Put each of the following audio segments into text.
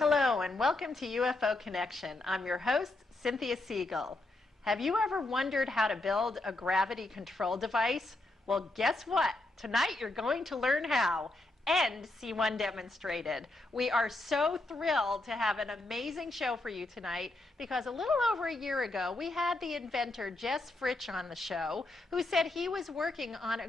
Hello, and welcome to UFO Connection. I'm your host, Cynthia Siegel. Have you ever wondered how to build a gravity control device? Well, guess what? Tonight you're going to learn how and see one demonstrated. We are so thrilled to have an amazing show for you tonight because a little over a year ago we had the inventor Jess Fritch on the show who said he was working on a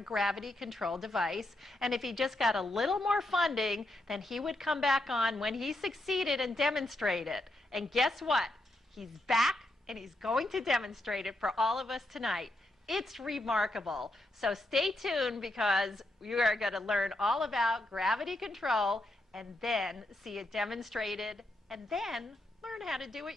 gravity control device and if he just got a little more funding then he would come back on when he succeeded and demonstrate it. And guess what? He's back and he's going to demonstrate it for all of us tonight. It's remarkable. So stay tuned because you are going to learn all about gravity control and then see it demonstrated and then learn how to do it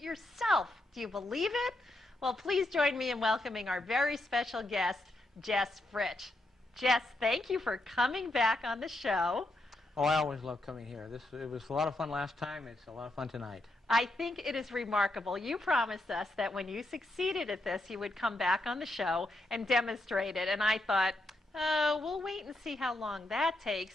yourself. Do you believe it? Well, please join me in welcoming our very special guest, Jess Fritch. Jess, thank you for coming back on the show. Oh, I always love coming here. This it was a lot of fun last time. It's a lot of fun tonight. I think it is remarkable. You promised us that when you succeeded at this, you would come back on the show and demonstrate it. And I thought, oh, we'll wait and see how long that takes.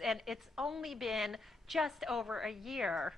And it's only been just over a year.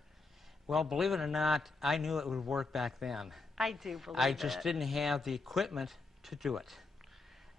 Well, believe it or not, I knew it would work back then. I do believe it. I just it. didn't have the equipment to do it.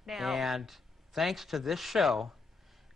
Now, And thanks to this show,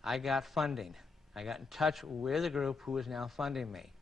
I got funding. I got in touch with a group who is now funding me.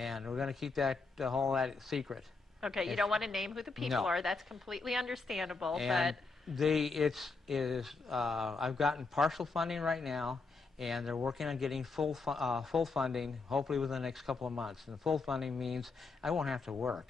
And we're going to keep that uh, whole that secret. okay, you if- don't want to name who the people No. are. That's completely understandable. And they, it's, is, uh, I've gotten partial funding right now, and they're working on getting full, fu- uh, full funding, hopefully within the next couple of months. And full funding means I won't have to work.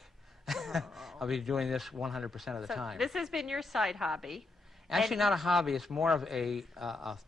I'll be doing this 100% of the but so time. this has been your side hobby. Actually, not a hobby. It's more of a, uh, a,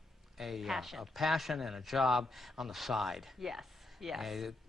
a, uh, Passion. a passion and a job on the side. Yes, yes.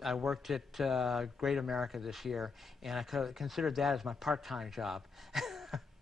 I, I worked at uh, Great America this year, and I considered that as my part-time job.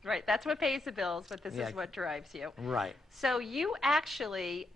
Right, that's what pays the bills, but this Yeah. is what drives you. right. So you actually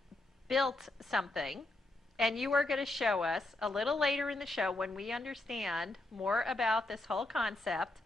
built something, and you are going to show us a little later in the show when we understand more about this whole concept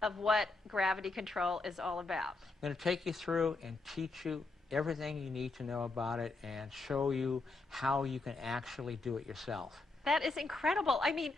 of what gravity control is all about. I'm going to take you through and teach you everything you need to know about it and show you how you can actually do it yourself. That is incredible. I mean,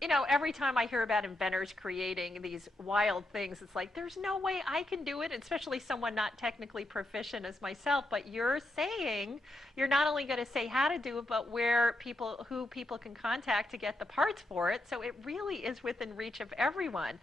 you know, every time I hear about inventors creating these wild things, it's like, there's no way I can do it, especially someone not technically proficient as myself. But you're saying, you're not only going to say how to do it, but where people, who people can contact to get the parts for it. So it really is within reach of everyone.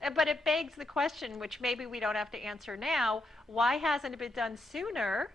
Uh, But it begs the question, which maybe we don't have to answer now, why hasn't it been done sooner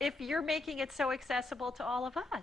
if you're making it so accessible to all of us?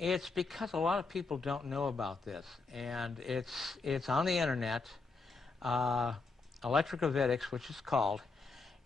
It's because a lot of people don't know about this, and it's it's on the internet. Uh, electrogravitics, which is called,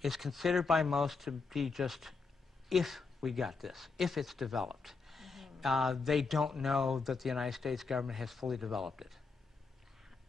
is considered by most to be just if we got this, if it's developed. Uh, they don't know that the United States government has fully developed it.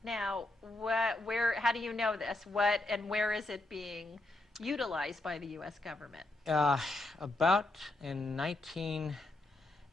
Now, what, where, how do you know this? What and where is it being utilized by the U.S. government? Uh, about in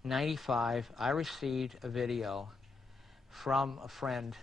1995, I received a video from a friend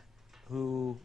who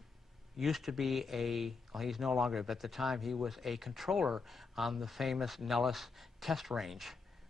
used to be a, well, he's no longer, but at the time he was a controller on the famous Nellis test range,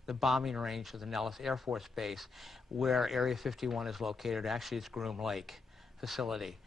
the bombing range of the Nellis Air Force Base, where Area 51 is located. Actually, it's Groom Lake facility.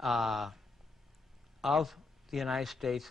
Uh, of the United States'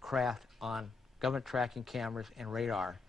craft on government tracking cameras and radar,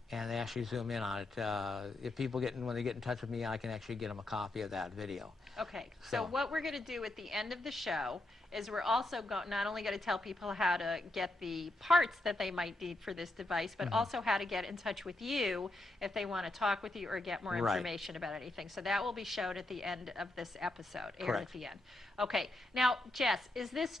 and they actually zoom in on it. Uh, if people get in, when they get in touch with me, I can actually get them a copy of that video. Okay, so So- what we're going to do at the end of the show is we're also go- not only going to tell people how to get the parts that they might need for this device, but also how to get in touch with you if they want to talk with you or get more Right. information about anything. So that will be shown at the end of this episode, aired at the end. Okay, now, Jess, is this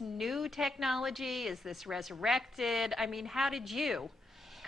new technology? Is this resurrected? I mean, how did you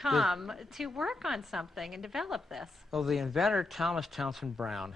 come to work on something and develop this? Well, the inventor Thomas Townsend Brown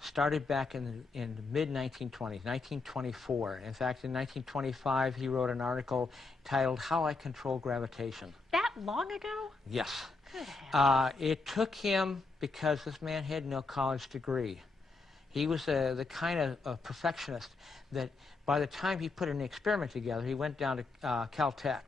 started back in the, in the mid 1920s, 1924. In fact, in 1925, he wrote an article titled "How I Control Gravitation." That long ago? Yes. Uh, it took him because this man had no college degree. He was uh, the kind of uh, perfectionist that by the time he put an experiment together, he went down to uh, Caltech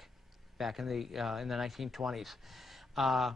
back in the, uh, in the 1920s. Uh,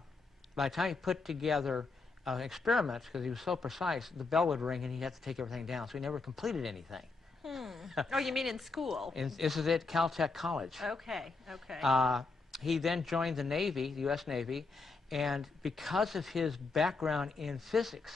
by the time he put together uh, experiments, because he was so precise, the bell would ring and he had to take everything down. So he never completed anything. Hmm. Oh, you mean in school? And this is at Caltech College. Okay, okay. Uh, he then joined the Navy, the U.S. Navy, and because of his background in physics,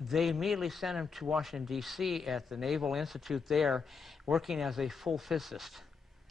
they immediately sent him to Washington, D.C. at the Naval Institute there, working as a full physicist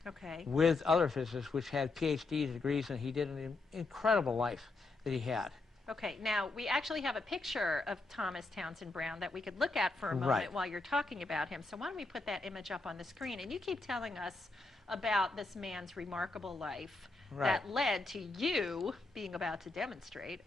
okay. with other physicists which had PhD degrees, and he did an incredible life that he had. Okay, now we actually have a picture of Thomas Townsend Brown that we could look at for a moment Right. while you're talking about him. So why don't we put that image up on the screen? And you keep telling us about this man's remarkable life that led to you being about to demonstrate.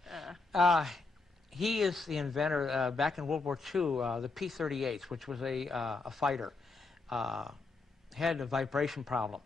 Uh, Uh, he is the inventor, uh, back in World War II, uh, the P-38, which was a, uh, a fighter, uh, had a vibration problem.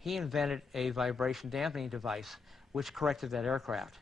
He invented a vibration dampening device which corrected that aircraft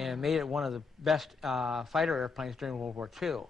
and made it one of the best uh, fighter airplanes during World War II.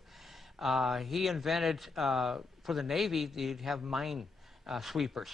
Uh, he invented, uh, for the Navy, they'd have mine uh, sweepers.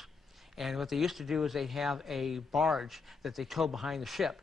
And what they used to do is they'd have a barge that they towed behind the ship.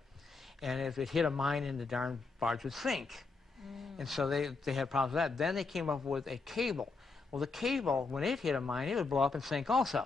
And if it hit a mine in the darn barge would sink. And so they, they had problems with that. Then they came up with a cable. Well, the cable, when it hit a mine, it would blow up and sink also.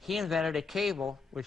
He invented a cable which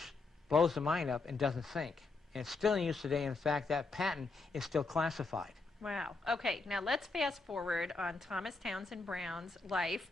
blows the mine up and doesn't sink. And it's still in use today. In fact, that patent is still classified. wow. Okay, now let's fast forward on Thomas Townsend Brown's life.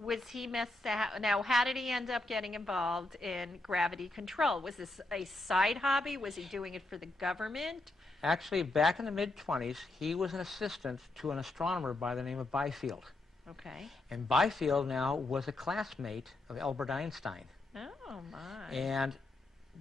Was he messed out? Now, how did he end up getting involved in gravity control? Was this a side hobby? Was he doing it for the government? Actually, back in the mid-20s, he was an assistant to an astronomer by the name of Biefeld. Okay. And Biefeld now was a classmate of Albert Einstein. Oh, my. And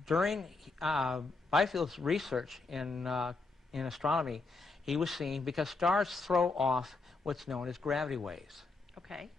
during uh, Biefeld's research in, uh, in astronomy, he was seeing, because stars throw off what's known as gravity waves. Okay.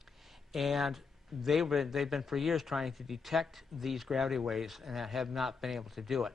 And they were, they've been for years trying to detect these gravity waves and have not been able to do it.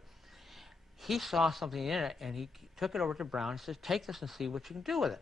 He saw something in it and he took it over to Brown and says, take this and see what you can do with it.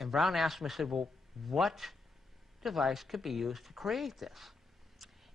And Brown asked him, he said, well, what device could be used to create this?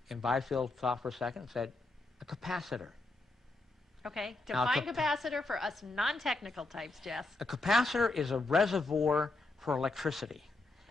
And Biefeld thought for a second and said, a capacitor. Okay. Now, Define cap- capacitor for us non-technical types, Jess. A capacitor is a reservoir for electricity,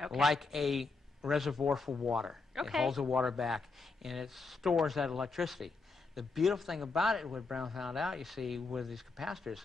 Okay. like a reservoir for water. It holds the water back and it stores that electricity. The beautiful thing about it, what Brown found out, you see, with these capacitors,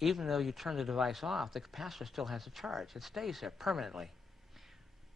even though you turn the device off, the capacitor still has a charge. It stays there permanently.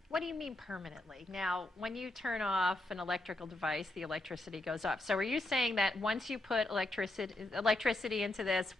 What do you mean permanently? Now, when you turn off an electrical device, the electricity goes off. So are you saying that once you put electricity electricity into this,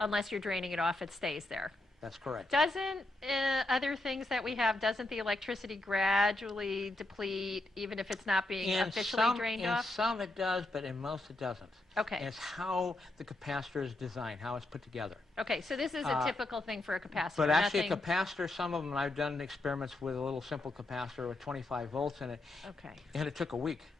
unless you're draining it off, it stays there? That's correct. Doesn't uh, other things that we have, doesn't the electricity gradually deplete even if it's not being In officially some, drained in off? some it does, but in most it doesn't. Okay. And it's how the capacitor is designed, how it's put together. Okay, so this is a Uh, typical thing for a capacitor. But actually, a capacitor, some of them, I've done experiments with a little simple capacitor with 25 volts in it, Okay. and it took a week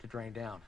to drain down.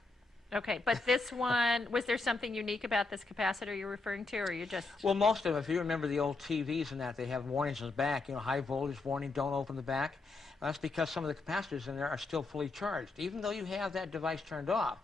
Okay, but this one, was there something unique about this capacitor you're referring to, or you just? Well, most of them, if you remember the old TVs and that, they have warnings on the back, you know, high voltage warning, don't open the back. That's because some of the capacitors in there are still fully charged. Even though you have that device turned off,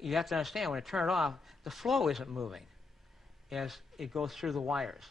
you have to understand, when it turned off, the flow isn't moving as it goes through the wires.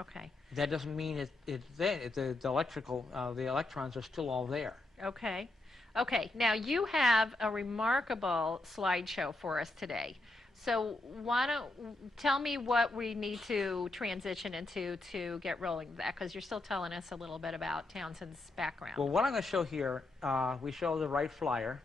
Okay. That doesn't mean it, it, The, the electrical, uh, the electrons are still all there. Okay. Okay. Now you have a remarkable slideshow for us today. So why don't tell me what we need to transition into to get rolling with that because you're still telling us a little bit about Townsend's background. Well, what I'm going to show here, uh, we show the Wright Flyer,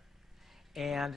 and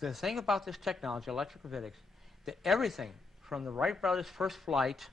the thing about this technology, electrogravitics, that everything from the Wright brothers' first flight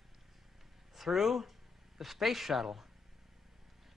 through the space shuttle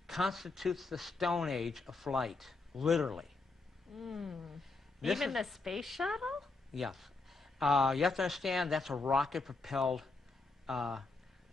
constitutes the Stone Age of flight, literally. This Even the space shuttle? Yes. Uh, you have to understand that's a rocket-propelled uh,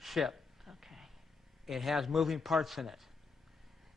ship. Okay. It has moving parts in it.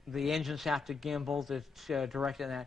The engines have to gimbal to uh, direct in that.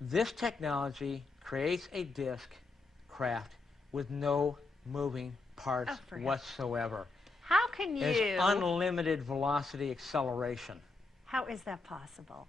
This technology creates a disc craft with no moving parts Oh, whatsoever. How can you? It's unlimited velocity acceleration. how is that possible?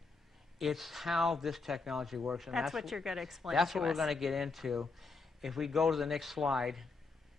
It's how this technology works. And That's, that's, what you're going to explain That's to what we're going to get into. If we go to the next slide,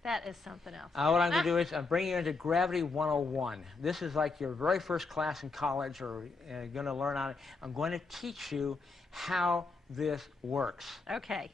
That is something else. Uh, what I'm going to do is I'm bringing you into Gravity 101. This is like your very first class in college or uh, you're going to learn on it. I'm going to teach you how this works. Okay.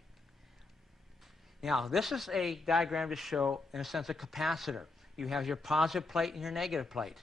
Now, this is a diagram to show, in a sense, a capacitor. You have your positive plate and your negative plate.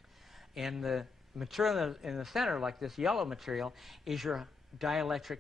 And the material in the, in the center, like this yellow material, is your dielectric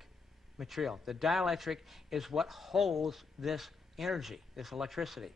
material. The dielectric is what holds this energy, this electricity.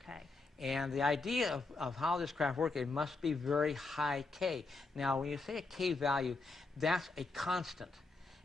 Okay. And the idea of, of how this craft works, it must be very high K. Now, when you say a K value, that's a constant.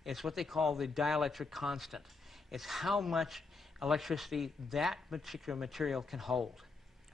It's what they call the dielectric constant. It's how much electricity that particular material can hold.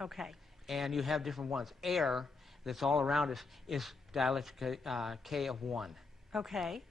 Okay. And you have different ones. Air, that's all around us, is dielectric uh, K of 1. Okay.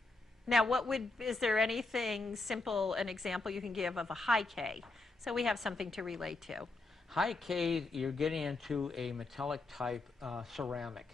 Now, what would, is there anything simple, an example you can give of a high K? So we have something to relate to. High K, you're getting into a metallic type uh, ceramic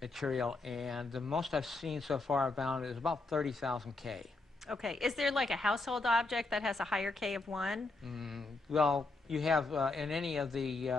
material, and the most I've seen so far found is about 30,000 K. Okay. Is there like a household object that has a higher K of 1? Mm, well, you have uh, in any of the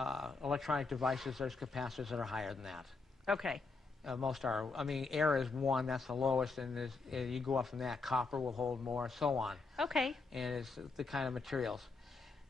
uh, electronic devices, there's capacitors that are higher than that. Okay. Uh, most are. I mean, air is one, that's the lowest, and there's, uh, you go up from that. Copper will hold more, so on. Okay. And it's the kind of materials.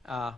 Uh,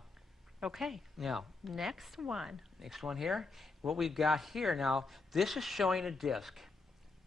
Okay. now, Next one. Next one here. What we've got here now, this is showing a disk.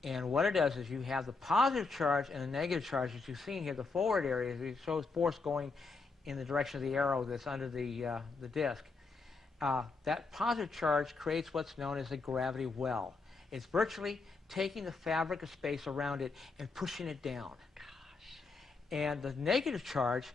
And what it does is you have the positive charge and the negative charge that you've seen here, the forward area, it shows force going in the direction of the arrow that's under the, uh, the disk. Uh, that positive charge creates what's known as a gravity well. It's virtually taking the fabric of space around it and pushing it down. Gosh. And the negative charge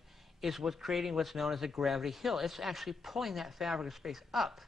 is what's creating what's known as a gravity hill. It's actually pulling that fabric of space up.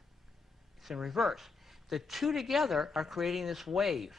It's in reverse. The two together are creating this wave.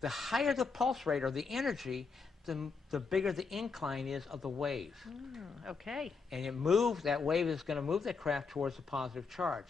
The higher the pulse rate or the energy, the, the bigger the incline is of the wave. Mm, okay. And it moves, that wave is going to move the craft towards the positive charge.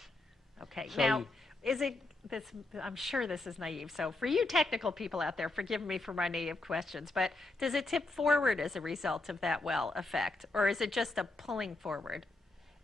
Okay. So now, is it this? I'm sure this is naive. So, for you technical people out there, forgive me for my naive questions. But does it tip forward as a result of that well effect, or is it just a pulling forward?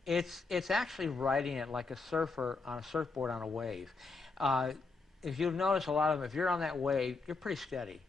It's, it's actually riding it like a surfer on a surfboard on a wave. Uh, if you'll notice a lot of them, if you're on that wave, you're pretty steady.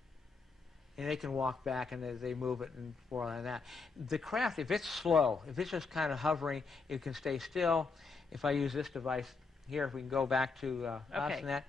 And they can walk back and they, they move it and forth and that. The craft, if it's slow, if it's just kind of hovering, it can stay still. If I use this device here, if we can go back to uh, Okay. that.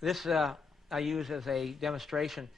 This uh, I use as a demonstration.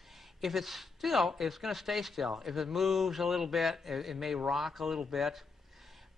If it's still, it's going to stay still. If it moves a little bit, it, it may rock a little bit,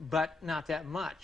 but not that much.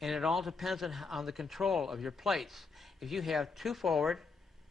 And it all depends on, on the control of your plates. If you have two forward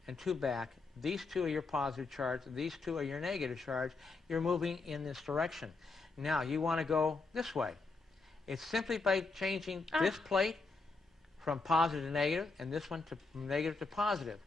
and two back, these two are your positive charge, these two are your negative charge, you're moving in this direction. Now, you want to go this way. It's simply by changing Ah. this plate from positive to negative and this one to negative to positive.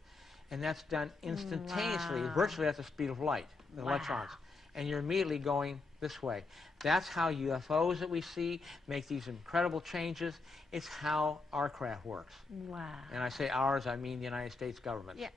And that's done instantaneously, Wow. virtually at the speed of light, the Wow. electrons. And you're immediately going this way. That's how UFOs that we see make these incredible changes. It's how our craft works. Wow. And I say ours, I mean the United States government. Yeah.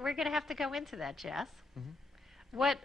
We're going to have to go into that, Jess. Mhm. What?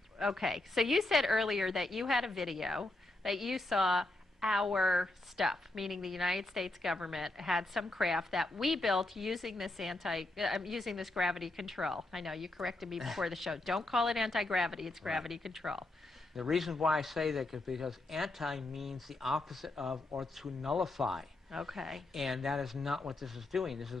Okay. So you said earlier that you had a video that you saw our stuff, meaning the United States government had some craft that we built using this anti, uh, using this gravity control. I know you corrected me before the show. Don't call it anti-gravity; it's gravity control. The reason why I say that is because anti means the opposite of or to nullify. Okay. And that is not what this is doing. This is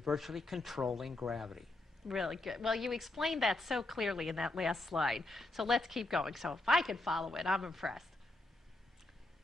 virtually controlling gravity. Really good. Well, you explained that so clearly in that last slide. So let's keep going. So if I can follow it, I'm impressed.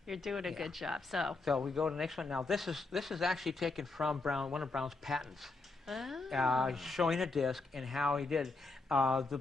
You're doing a Yeah. good job. So. So we go to the next one. Now this is this is actually taken from Brown, one of Brown's patents. Oh. uh, showing a disc and how he did. Uh, the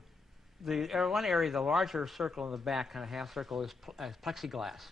the one area, the larger circle in the back, kind of half circle, is, pl- is plexiglass,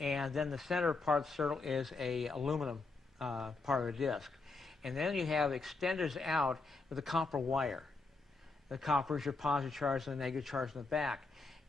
and then the center part of the circle is a aluminum uh, part of the disc, and then you have extenders out with a copper wire. The copper is your positive charge and the negative charge in the back,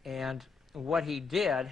and what he did,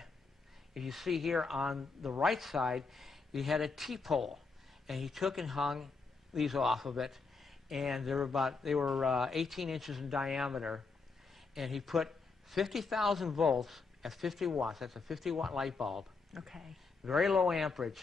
if you see here on the right side, he had a T-pole, and he took and hung these off of it, and they were about they were uh, 18 inches in diameter, and he put 50,000 volts at 50 watts. That's a 50 watt light bulb, Okay. very low amperage.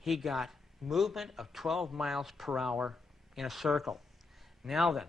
He got movement of 12 miles per hour in a circle. Now then,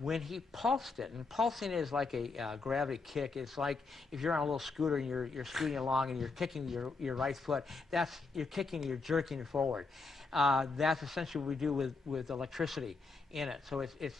when he pulsed it, and pulsing is like a uh, gravity kick. It's like if you're on a little scooter and you're, you're scooting along and you're kicking your, your right foot. That's you're kicking, you're jerking it forward. Uh, that's essentially what we do with, with electricity in it. So it's, it's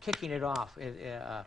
kicking it off. It, uh,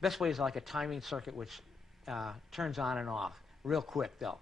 best way is like a timing circuit, which uh, turns on and off real quick, though.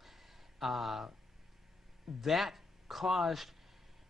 Uh, that caused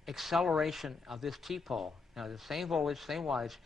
acceleration of this T-pole. Now, the same voltage, same wattage,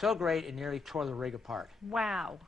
so great it nearly tore the rig apart. Wow.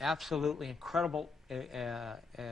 Absolutely incredible. Uh, uh, uh,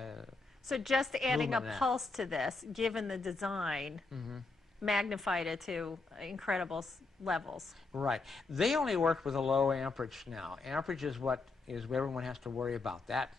So just adding a pulse to this, given the design, mhm. magnified it to incredible s- levels. Right. They only work with a low amperage now. Amperage is what is what everyone has to worry about. That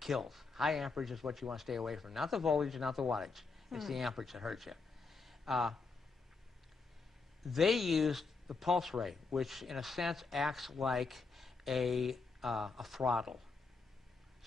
kills. High amperage is what you want to stay away from. Not the voltage, not the wattage. It's the amperage that hurts you. Uh, they used the pulse rate, which in a sense acts like a, uh, a throttle.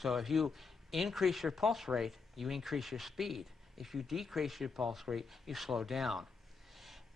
So if you increase your pulse rate, you increase your speed. If you decrease your pulse rate, you slow down.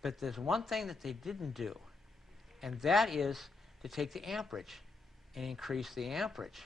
But there's one thing that they didn't do, and that is to take the amperage and increase the amperage.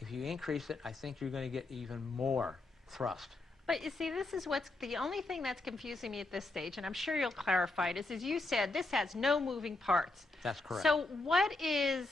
If you increase it, I think you're going to get even more thrust. But you see, this is what's the only thing that's confusing me at this stage, and I'm sure you'll clarify it, is as you said, this has no moving parts. That's correct. So what is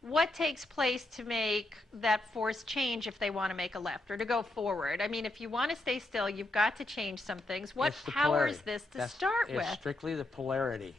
what takes place to make that force change if they want to make a left or to go forward? I mean, if you want to stay still, you've got to change some things. What powers polarity. this to That's- start it's with? strictly the polarity.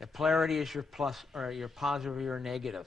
The polarity is your plus or your positive or your negative.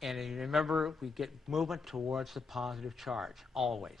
And remember, we get movement towards the positive charge always,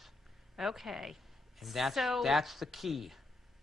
Okay. And that's So- that's the key.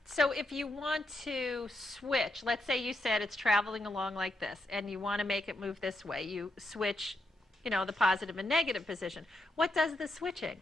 So if you want to switch, let's say you said it's traveling along like this, and you want to make it move this way, you switch, you know, the positive and negative position. What does the switching?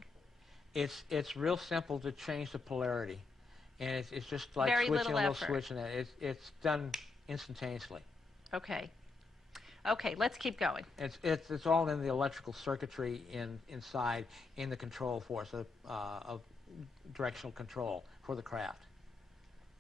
It's it's real simple to change the polarity, and it's, it's just like Very switching little a little switch, and it. it's it's done instantaneously. Okay. Okay, let's keep going. It's, it's, it's all in the electrical circuitry in, inside in the control force of, uh, of directional control for the craft.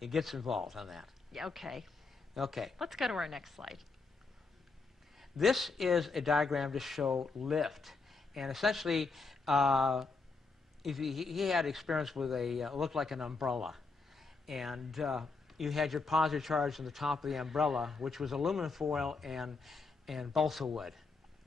It gets involved on that. Yeah, Okay. Okay. Let's go to our next slide. This is a diagram to show lift. And essentially, uh, if he, he had experience with a, uh, looked like an umbrella. And uh, you had your positive charge on the top of the umbrella, which was aluminum foil and, and balsa wood,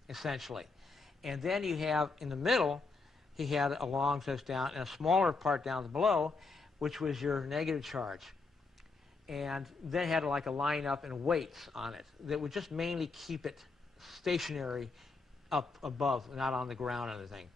essentially. And then you have in the middle, he had a long this down and a smaller part down below, which was your negative charge. And then had like a line up and weights on it that would just mainly keep it stationary up above, not on the ground or anything.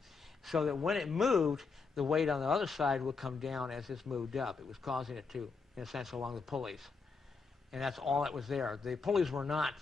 So that when it moved, the weight on the other side would come down as this moved up. It was causing it to, in a sense, along the pulleys. And that's all that was there. The pulleys were not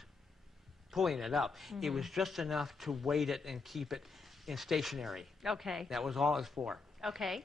pulling it up. It mm-hmm. was just enough to weight it and keep it in stationary. Okay. That was all it was for. Okay.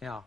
Now,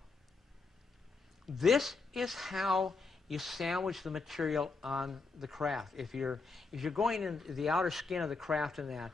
this is how you sandwich the material on the craft. If you're if you're going in the outer skin of the craft and that,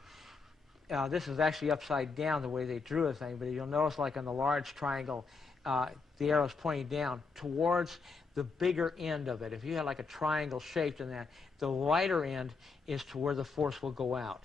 uh, this is actually upside down the way they drew the thing. But you'll notice, like on the large triangle, uh, the arrow's pointing down towards the bigger end of it. If you had like a triangle shaped in that, the lighter end is to where the force will go out.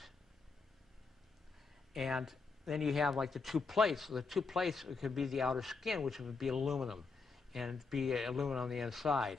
And then you have like the two plates. The two plates could be the outer skin, which would be aluminum, and be aluminum on the inside.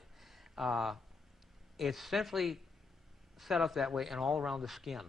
Uh, it's simply set up that way and all around the skin.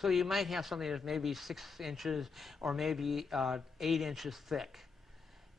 So you might have something that's maybe six inches or maybe uh, eight inches thick,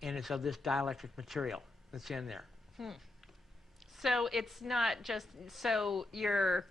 and it's of this dielectric material that's in there. So it's not just so your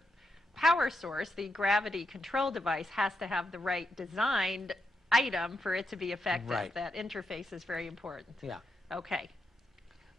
power source, the gravity control device, has to have the right designed item for it to be effective. Right. That interface is very important. Yeah. Okay.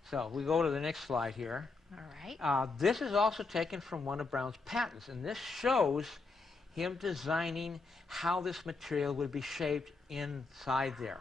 So we go to the next slide here. All right. Uh, this is also taken from one of Brown's patents, and this shows him designing how this material would be shaped inside there.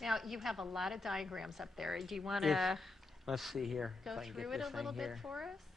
Now you have a lot of diagrams up there. Do you want to Let's see here. go if I can through it a little bit here. for us?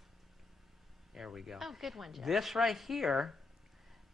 There we go. Oh, good one, Jeff. This right here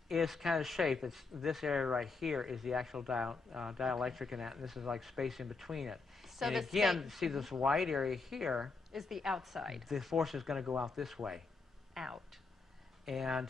is kind of shape. It's this area right here is the actual dial, uh, dielectric in that, and this is like space in between it. So and again, see this white area here, is the outside the force is going to go out this way. out. And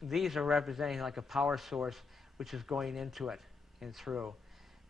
these are representing like a power source which is going into it and through.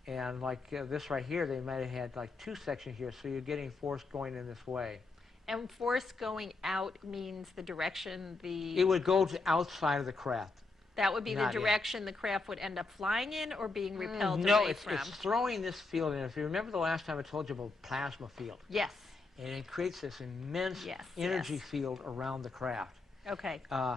And like uh, this right here, they might have had like two sections here, so you're getting force going in this way. And force going out means the direction the It would go to outside of the craft. that would be the not in. direction the craft would end up flying in or being repelled no, away it's, from. it's throwing this field in. If you remember the last time I told you about plasma field, Yes. and it creates this immense Yes, energy yes. field around the craft. Okay. Uh,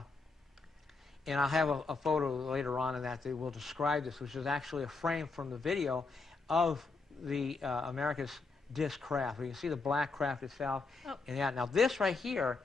and I'll have a, a photo later on in that that will describe this, which is actually a frame from the video of the uh, America's disc craft. You can see the black craft itself. Oh. And that. Now this right here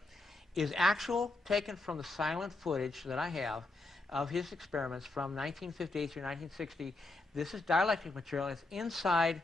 is actual taken from the silent footage that I have of his experiments from 1958 through 1960. This is dielectric material. It's inside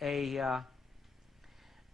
a, uh,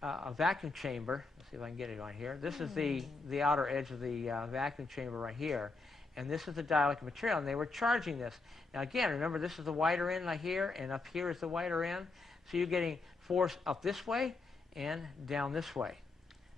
uh, a vacuum chamber. Let's see if I can get it on here. This is the, the outer edge of the uh, vacuum chamber right here. And this is the dielectric material, and they were charging this. Now again, remember this is the wider end right here, and up here is the wider end. So you're getting force up this way and down this way.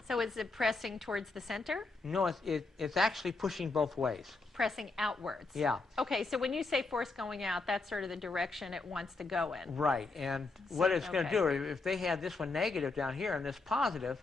So is it pressing towards the center? No, it's, it, it's actually pushing both ways. Pressing outwards. Yeah, Okay, so when you say force going out, that's sort of the direction it wants to go in. right. And what So- it's going to do, if they had this one negative down here and this positive,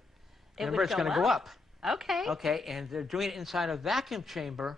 It remember it's going to go up. up. Okay. Okay, and they're doing it inside a vacuum chamber,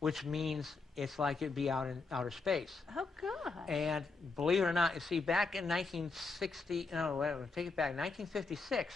which means it's like it'd be out in outer space. Oh, good. And believe it or not, you see, back in 1960, no, wait, take it back, 1956,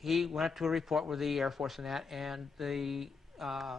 he went to a report with the Air Force and that, and the uh,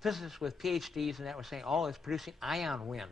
physicists with PhDs and that were saying, oh, it's producing ion wind.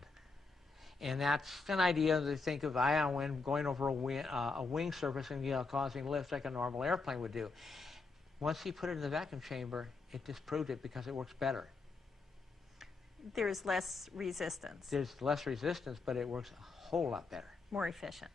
And that's an idea they think of ion wind going over a, wing, uh, a wing surface and you know, causing lift like a normal airplane would do. Once he put it in the vacuum chamber, it disproved it because it works better. There's less resistance, There's less resistance, but it works a whole lot better. more efficient.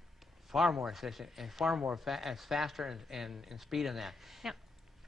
far more efficient and far more fa- as faster and, and, and speed in that.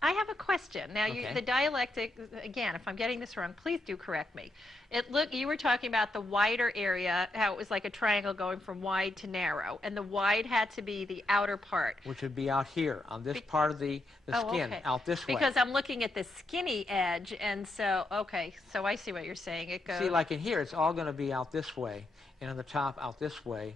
I have a question. Now, you, the dialectic, again, if I'm getting this wrong, please do correct me. It look, you were talking about the wider area, how it was like a triangle going from wide to narrow, and the wide had to be the outer part. Which would be out here on this Be- part of the, the Oh, skin, okay. out this way. Because I'm looking at the skinny edge, and so, okay, so I see what you're saying. It goes. See, like in here, it's all going to be out this way, and on the top out this way.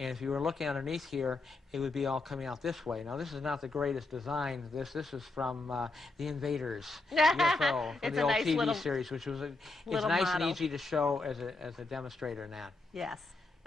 And if you were looking underneath here, it would be all coming out this way. Now, this is not the greatest design. This this is from uh, the Invaders UFO from It's the a old nice TV little- series, which was a, it's nice model. and easy to show as a as a demonstrator in that. Yes.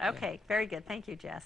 Okay, very good. Thank you, Jess.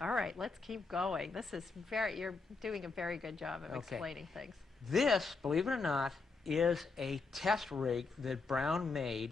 All right, let's keep going. This is very, you're doing a very good job of Okay. explaining things. This, believe it or not, is a test rig that Brown made,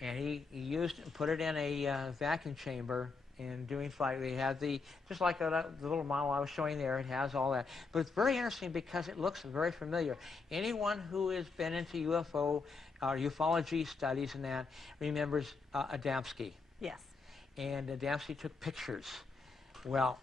and he, he used put it in a uh, vacuum chamber and doing flight. They had the just like the, the little model I was showing there. It has all that, but it's very interesting because it looks very familiar. Anyone who has been into UFO or ufology studies and that remembers uh, Adamski, Yes. and Adamski took pictures. Well,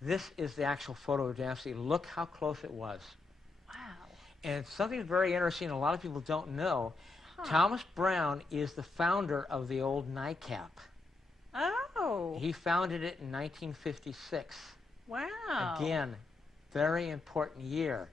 this is the actual photo of Adamski. Look how close it was. Wow. And something very interesting a lot of people don't know, Huh. Thomas Brown is the founder of the old NICAP. Oh. He founded it in 1956. wow. Again, very important year.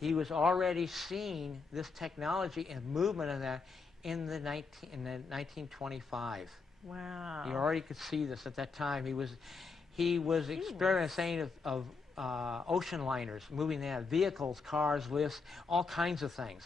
He was already seeing this technology and movement of that in the 19, in the 1925. Wow. He already could see this at that time. He was, he was experiencing of, of uh, ocean liners, moving that, vehicles, cars, lifts, all kinds of things,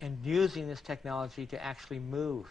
and using this technology to actually move.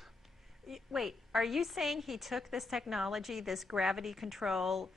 Wait, are you saying he took this technology, this gravity control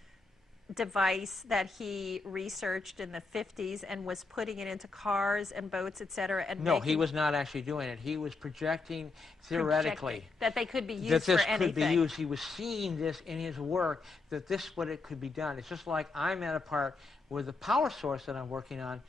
device that he researched in the 50s and was putting it into cars and boats, et cetera, and No, he was not actually doing it. He was projecting theoretically projecting that they could be used that this for could anything? be used. He was seeing this in his work that this what it could be done. It's just like I'm at a part with the power source that I'm working on,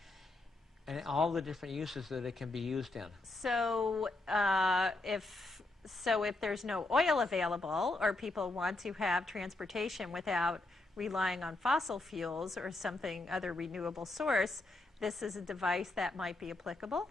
and all the different uses that it can be used in. So uh, if so, if there's no oil available, or people want to have transportation without relying on fossil fuels or something other renewable source, this is a device that might be applicable.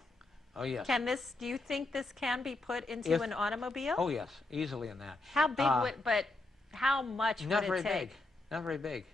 Oh, yes. Can this, do you think this can be put into If- an automobile? Oh, yes, easily in that. How big Uh, would, but how much Not would very it take? big. Not very big.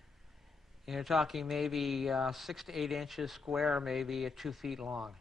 You're talking maybe uh, six to eight inches square, maybe two feet long.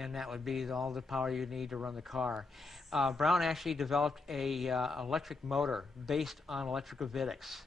And that would be all the power you need to run the car. Uh, Brown actually developed a uh, electric motor based on electrogravitics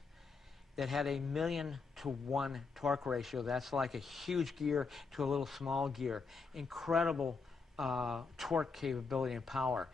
that had a million to one torque ratio. That's like a huge gear to a little small gear. Incredible uh, torque capability and power.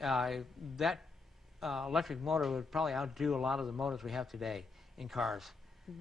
Uh, that uh, electric motor would probably outdo a lot of the motors we have today in cars.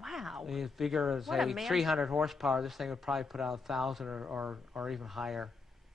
Wow. Bigger as What a a 300 horsepower, this thing would probably put out 1,000 or, or, or even higher.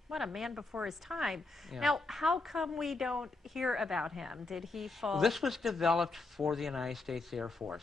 What a man before his time. Yeah. Now, how come we don't hear about him? Did he fall? This was developed for the United States Air Force.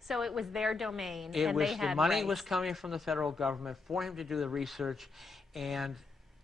so it was their domain, It and was they the had money was coming from the federal government for him to do the research, and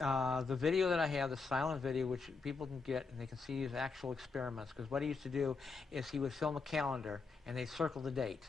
uh, the video that I have, the silent video, which people can get and they can see his actual experiments. Because what he used to do is he would film a calendar and they circle the date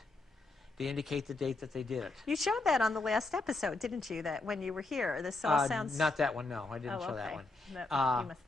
to indicate the date that they did it. You showed that on the last episode, didn't you? That when you were here, this all Uh, sounds. Not that one, no. I didn't oh, show okay. that one. That- Uh, must.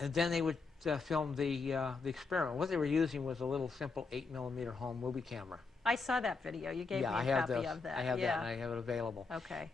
And then they would uh, film the uh, the experiment. What they were using was a little simple eight millimeter home movie camera. I saw that video. You gave yeah, me a I have copy those. of that. I have yeah. that, and I have it available. okay.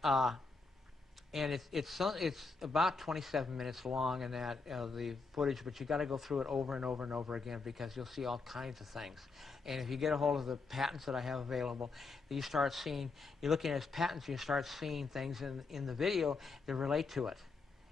And it's it's so, it's about 27 minutes long in that uh, the footage, but you got to go through it over and over and over again because you'll see all kinds of things. And if you get a hold of the patents that I have available, you start seeing you're looking at his patents, you start seeing things in in the video that relate to it,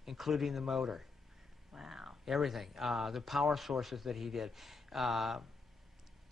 including the motor, Wow. everything, uh, the power sources that he did. Uh,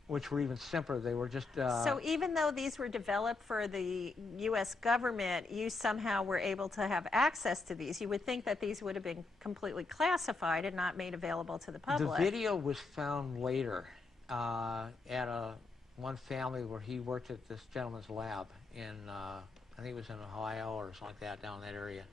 which were even simpler. They were just uh, so even though these were developed for the U.S. government, you somehow were able to have access to these. You would think that these would have been completely classified and not made available to the public. The video was found later uh, at a one family where he worked at this gentleman's lab in uh, I think it was in Ohio or something like that down in that area,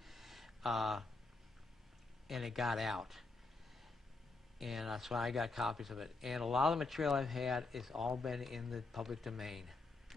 uh, and it got out. And that's why I got copies of it. And a lot of the material I've had has all been in the public domain.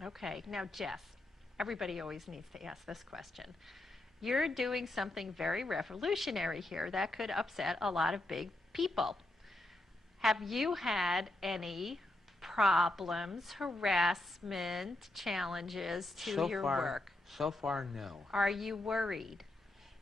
Okay, now Jess, everybody always needs to ask this question. You're doing something very revolutionary here that could upset a lot of big people. Have you had any problems, harassment, challenges to so your far, work? So far, no. Are you worried?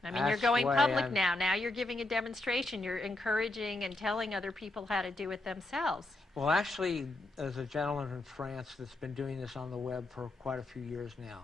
I mean, you're going public I'm- now. Now you're giving a demonstration. You're encouraging and telling other people how to do it themselves. Well, actually, there's a gentleman from France that's been doing this on the web for quite a few years now,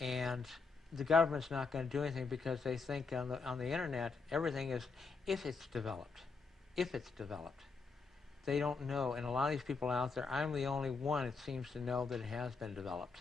and the government's not going to do anything because they think on the on the internet everything is if it's developed, if it's developed. They don't know, and a lot of these people out there, I'm the only one it seems to know that it has been developed.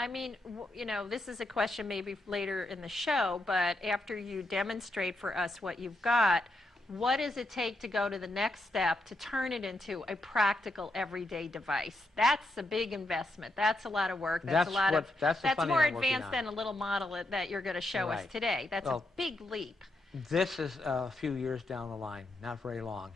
I mean, w- you know, this is a question maybe later in the show, but after you demonstrate for us what you've got, what does it take to go to the next step to turn it into a practical everyday device? That's a big investment. That's a lot of work. That's, That's a lot what- of that's the funding more advanced than a little model that- that you're going to show us today. That's Well- a big leap. This is a few years down the line, not very long,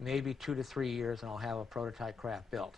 maybe two to three years, and I'll have a prototype craft built.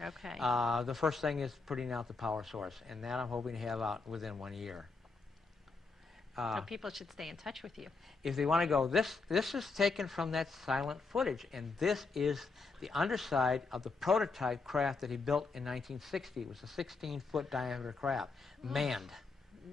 Okay. Uh, the first thing is putting out the power source, and that I'm hoping to have out within one year. Uh, so people should stay in touch with you. if they want to go, this this is taken from that silent footage, and this is the underside of the prototype craft that he built in 1960. It was a 16-foot diameter craft, manned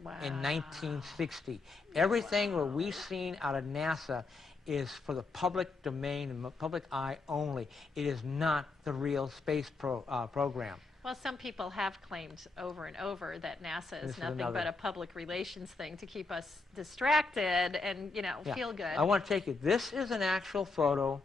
Wow. in 1960. Everything that we've seen out of NASA is for the public domain and public eye only. It is not the real space pro, uh, program. Well, some people have claimed over and over that NASA is is nothing another- but a public relations thing to keep us distracted and, you know, Yeah. feel good. I want to take it. This is an actual photo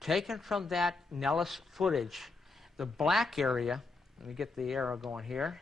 taken from that Nellis footage. The black area, let me get the arrow going here.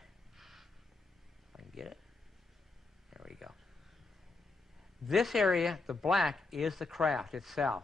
If I can get it. There we go. This area, the black, is the craft itself.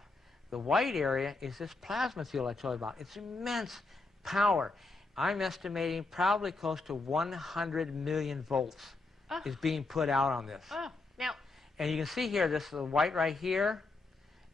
The white area is this plasma field I told you about. It's immense power. I'm estimating probably close to 100 million volts Oh. is being put out on this. oh, now, And you can see here, this is the white right here,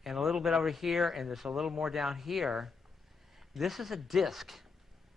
and a little bit over here, and there's a little more down here. This is a disc.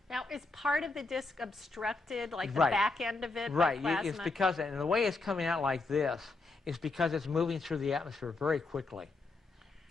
now is part of the disc obstructed, like the back end of it, Right, you- it's because, and the way it's coming out like this is because it's moving through the atmosphere very quickly.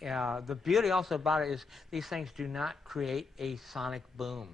Uh, the beauty also about it is these things do not create a sonic boom.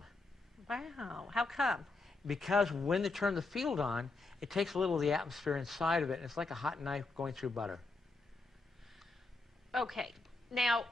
Wow. How come? Because when they turn the field on, it takes a little of the atmosphere inside of it, and it's like a hot knife going through butter. Okay. Now,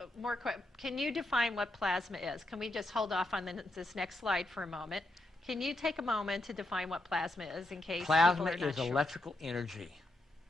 uh, more que- Can you define what plasma is? Can we just hold off on the, this next slide for a moment? Can you take a moment to define what plasma is in case Plasma is sure? electrical energy.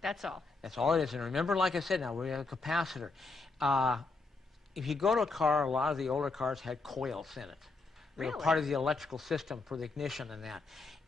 That's all. That's all it is. And remember, like I said, now we have a capacitor. Uh, if you go to a car, a lot of the older cars had coils in it. They were part of the electrical system for the ignition and that.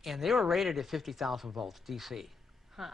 And they were rated at 50,000 volts DC. Huh.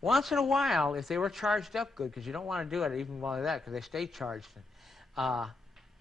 Once in a while, if they were charged up good, because you don't want to do it even while they're that, because they stay charged, uh,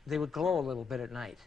they would glow a little bit at night.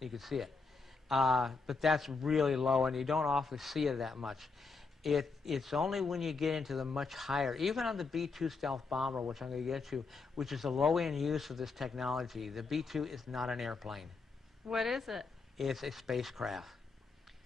You could see it. Uh, but that's really low, and you don't often see it that much. It, it's only when you get into the much higher, even on the B-2 stealth bomber, which I'm going to get to, which is a low-end use of this technology. The B-2 is not an airplane. What is it? It's a spacecraft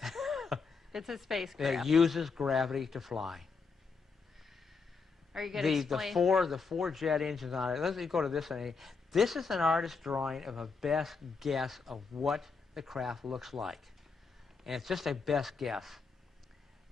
It's a that spacecraft. uses gravity to fly. Are you going to the, the four the four jet engines on it. Let's go to this one. This is an artist drawing of a best guess of what the craft looks like, and it's just a best guess.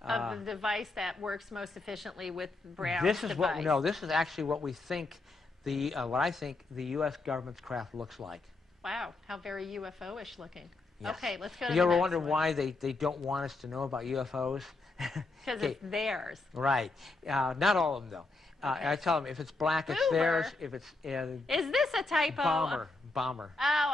Uh, of the device that works most efficiently with Brown's this is device. what no. This is actually what we think the uh, what I think the U.S. government's craft looks like. Wow, how very UFO-ish looking. Yes. Okay, let's go to the you ever wonder one. why they, they don't want us to know about UFOs? Because it's theirs. Right. Uh, not all of them though. Uh, Okay. I tell them if it's black, it's theirs. If it's uh, Is this a typo? bomber, bomber, Oh,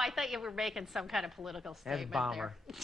I thought you were making some kind of political statement bomber. there.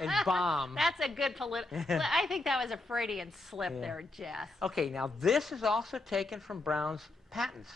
and bomb. That's a good political. I think that was a Freudian slip Yeah. there, Jess. Okay, now this is also taken from Brown's patents.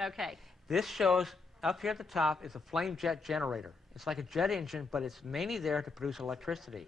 Okay. This shows up here at the top is a flame jet generator. It's like a jet engine, but it's mainly there to produce electricity.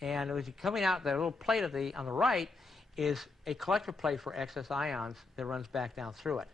And as you're coming out, the little plate of the, on the right is a collector plate for excess ions that runs back down through it.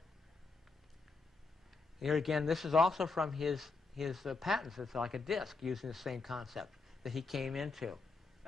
Here again, this is also from his, his uh, patents. It's like a disc using the same concept that he came into.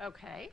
Okay.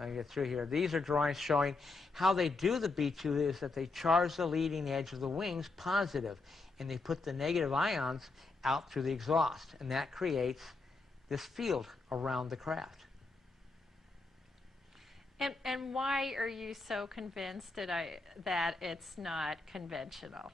I get through here. These are drawings showing how they do the B2 is that they charge the leading edge of the wings positive, and they put the negative ions out through the exhaust, and that creates this field around the craft. And, and why are you so convinced that, I, that it's not conventional?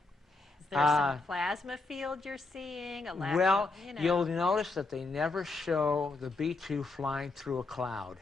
Is there some plasma field you're seeing? Well, of, you know. you'll notice that they never show the B2 flying through a cloud.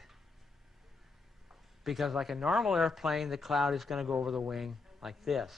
Because like a normal airplane, the cloud is going to go over the wing like this.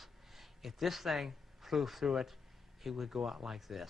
If this thing flew through it, it would go out like this.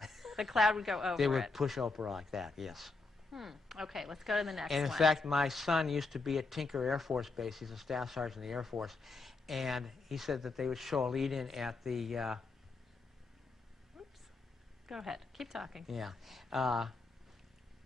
the cloud would go over They would it. push over like that, yes. Hmm. Okay, let's go to the next And in one. fact, my son used to be at Tinker Air Force Base. He's a staff sergeant in the Air Force. And he said that they would show a lead-in at the, uh, Oops. Go ahead. Keep talking. yeah, uh,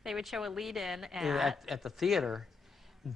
They would show a lead in at, at. at the theater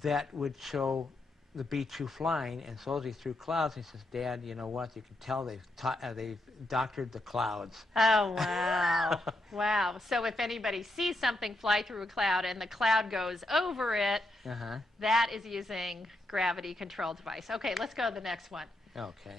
that would show the B-2 flying. And so as he threw clouds, And he says, Dad, you know what? You can tell they've, ta- uh, they've doctored the clouds. Oh, wow. wow. So if anybody sees something fly through a cloud and the cloud goes over it, Uh-huh. that is using gravity control device. Okay, let's go to the next one. Okay.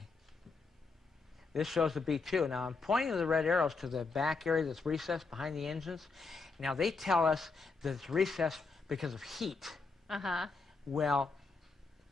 This shows the B2. Now I'm pointing the red arrows to the back area that's recessed behind the engines. Now they tell us that it's recessed because of heat. Uh huh. Well,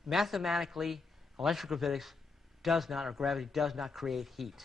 mathematically, electrical physics does not, or gravity does not create heat.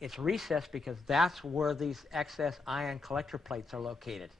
It's recessed because that's where these excess ion collector plates are located.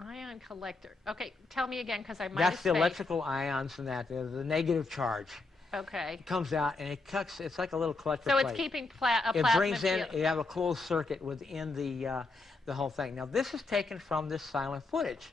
Ion collector. Okay, tell me again because I might That's the spaced. electrical ions and that, the, the negative charge. Okay. It comes out and it cuts, it's like a little collector So plate. it's keeping pla- a it brings in field. you have a closed circuit within the uh, the whole thing. Now this is taken from this silent footage.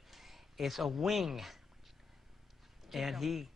It's a wing, Keep and going. he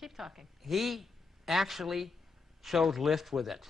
Keep talking. he actually showed lift with it.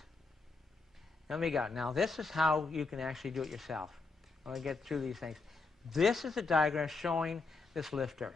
Let me go. Now this is how you can actually do it yourself. Let me get through these things. This is a diagram showing this lifter.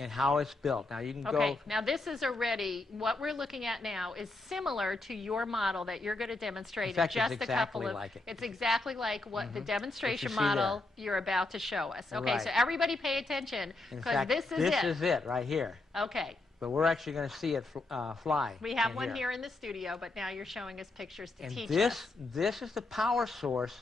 and how it's built. Now you can Okay, go. now this is already, what we're looking at now is similar to your model that you're going to demonstrate In fact, it's just a couple exactly of. like it. Mm-hmm. It's exactly like what the demonstration see model you're about to show us. Okay, Right. so everybody pay attention because this is this it. is it right here. Okay, But we're actually going to see it fl- uh, fly. we have one here in the studio, but now you're showing us pictures to And teach this, us. this is the power source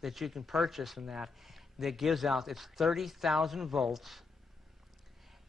that you can purchase in that that gives out, it's 30,000 volts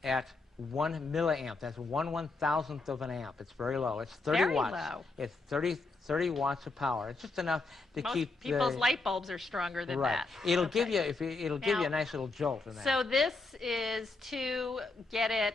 at 1 milliamp. That's 1 one thousandth of an amp. It's very low. It's 30 Very watts. low. It's 30, 30 watts of power. It's just enough to Most keep people's the, light bulbs are stronger than right. that. It'll Okay. give you if you, it'll give you a nice little jolt in that. So this is to get it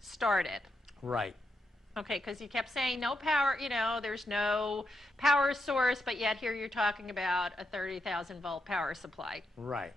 started. right. Okay, because you kept saying no power, you know, there's no power source, but yet here you're talking about a 30,000 volt power supply. Right.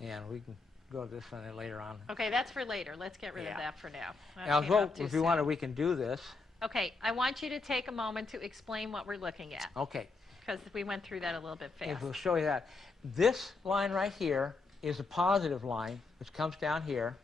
And we can go to this one later on. Okay, that's for later. Let's get rid Yeah. of that for now. That Now, up if you soon. wanted, we can do this. Okay, I want you to take a moment to explain what we're looking at Okay. because we went through that a little bit fast. we'll show you that. This line right here is a positive line, which comes down here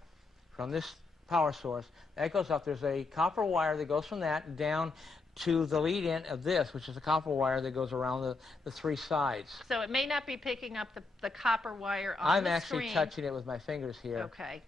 from this power source. That goes up. There's a copper wire that goes from that down to the lead in of this, which is a copper wire that goes around the, the three sides. So it may not be picking up the, the copper wire on I'm the actually screen. touching it with my fingers here. Okay,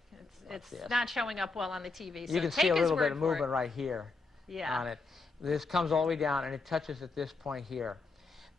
it's, it's not showing up well on the TV. So you can take see a little bit of movement right here Yeah. on it. This comes all the way down and it touches at this point here.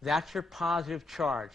That's your positive charge.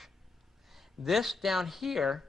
This down here,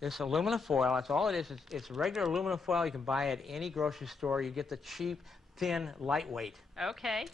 this aluminum foil, that's all it is. It's, it's regular aluminum foil you can buy at any grocery store. You get the cheap, thin, lightweight. Okay.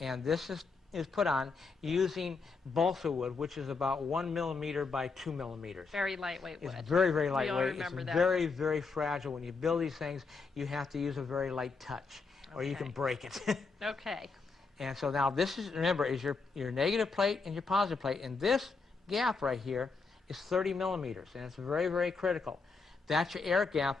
And this is, is put on using balsa wood, which is about one millimeter by two millimeters. Very lightweight wood. It's very, very lightweight. remember it's that. very, very fragile. When you build these things, you have to use a very light touch, or you can break it. Okay. and so now this is, remember, is your, your negative plate and your positive plate. And this gap right here is 30 millimeters, and it's very, very critical. That's your air gap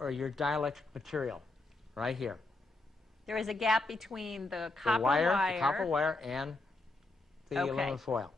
or your dielectric material, right here. There is a gap between the The copper wire, wire, the copper wire, and the Okay. aluminum foil.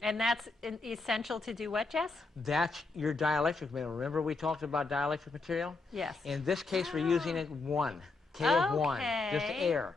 and that's in- essential to do what, Jess? That's your dielectric material. Remember we talked about dielectric material? Yes. In this case, we're using it one, K of one, just Okay. air.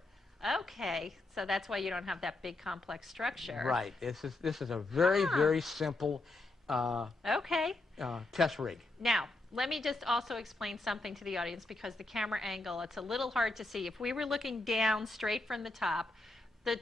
Okay, so that's why you don't have that big complex structure. Right. This is this is a very Ah. very simple uh, Okay. uh, test rig. Now, let me just also explain something to the audience because the camera angle, it's a little hard to see. If we were looking down straight from the top, the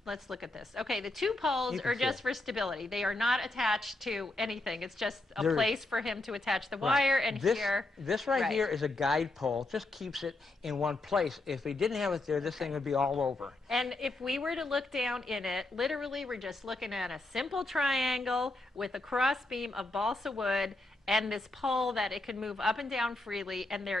let's look at this. Okay, the two poles are just for stability. They are not attached to anything. It's just a place for him to attach the Right. wire and this, here. This right, Right. here is a guide pole. Just keeps it in one place. If we didn't have it there, this thing would be all over. And if we were to look down in it, literally we're just looking at a simple triangle with a cross beam of balsa wood and this pole that it can move up and down freely and there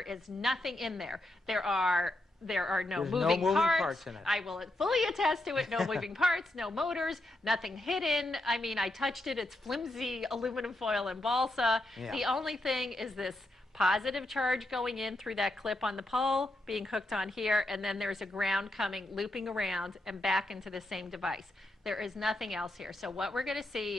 is nothing in there. There are there are no There's no moving, moving parts. parts in it. I will fully attest to it. No moving parts, no motors, nothing hidden. I mean, I touched it. It's flimsy aluminum foil and balsa. Yeah. The only thing is this positive charge going in through that clip on the pole, being hooked on here, and then there's a ground coming, looping around and back into the same device. There is nothing else here. So what we're going to see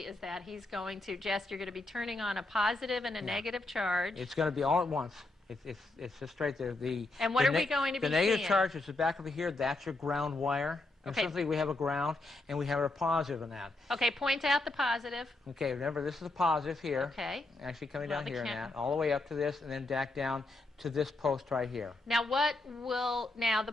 is that he's going to, Jess, you're going to be turning on a positive and a negative charge. It's going to be all at once. It's, it's, it's just right there. The, And what the are we going to The be The negative seeing? charge is the back over here. That's your ground wire. And Okay. simply we have a ground and we have a positive in that. Okay, point out the positive. Okay, remember this is a positive here. Okay. Actually coming Well, down here and that, all the way up to this, and then back down to this post right here. Now what will, now the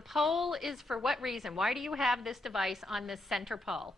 pole is for what reason? Why do you have this device on this center pole?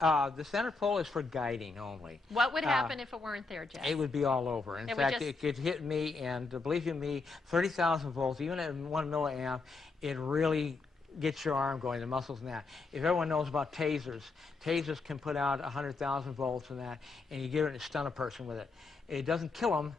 Uh, the center pole is for guiding only. What would Uh, happen if it weren't there, Jess? It would be all over. In It fact, it could hit me, and uh, believe you me, 30,000 volts, even at one milliamp, it really gets your arm going, the muscles and that. If everyone knows about tasers, tasers can put out 100,000 volts and that, and you give it and stun a person with it. It doesn't kill them,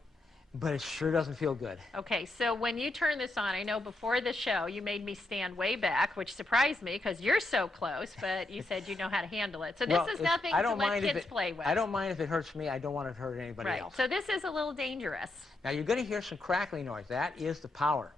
but it sure doesn't feel good. Okay, so when you turn this on, I know before the show you made me stand way back, which surprised me because you're so close, but you said you know how to handle it. So this Well, is nothing I to don't let mind if kids it- play with. I don't mind if it hurts me. I don't want it to hurt anybody right. else. So this is a little dangerous. Now you're going to hear some crackling noise. That is the power.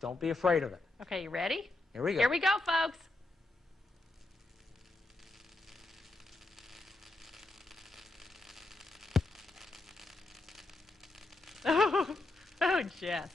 Don't be afraid of it. Okay, you ready? Here we go. Here we go, folks. Oh, oh, Jess.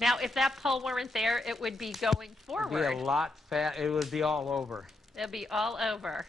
Now, if that pole weren't there, it would be going It'd forward. be a lot fat. It would be all over. It'll be all over.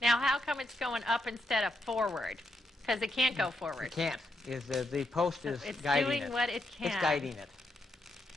Now, how come it's going up instead of forward? Because it can't go forward. It can't. Is the, the post is It's guiding doing it. what it can. It's guiding it.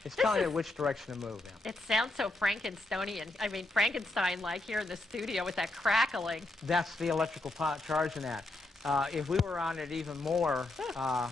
It's This telling is- it which direction to move in. It sounds so Frankensteinian. I mean, Frankenstein-like here in the studio with that crackling. That's the electrical charge in that. Uh, if we were on it even more, uh,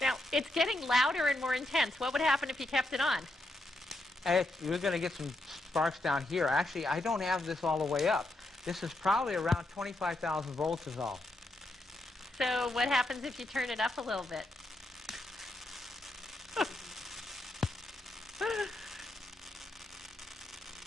Now, it's getting louder and more intense. What would happen if you kept it on? eh, we're going to get some sparks down here. Actually, I don't have this all the way up. This is probably around 25,000 volts is all. So what happens if you turn it up a little bit?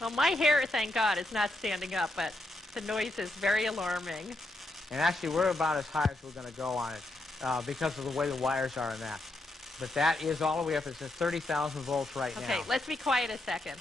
well, my hair, thank God, is not standing up, but the noise is very alarming. And actually, we're about as high as we're going to go on it uh, because of the way the wires are in that. But that is all the way up. It's at 30,000 volts right Okay, now. Okay, let's be quiet a second.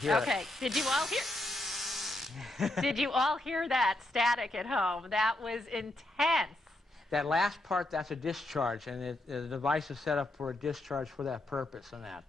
Hear it. Okay, did you all hear? did you all hear that static at home? That was intense. That last part, that's a discharge, and it, the device is set up for a discharge for that purpose and that.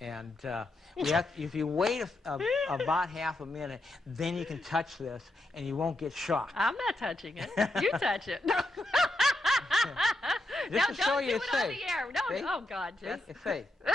And uh, have, if you wait a, a, about half a minute, then you can touch this, and you won't get shocked. I'm not touching it. You touch it. No. Just no, to show don't you do it's it on safe. the air. No, See? oh God? Jess. It's safe.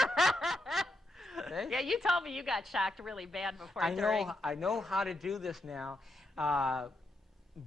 Yeah, you told me you got shocked really bad before I during. know, I know how to do this now, uh,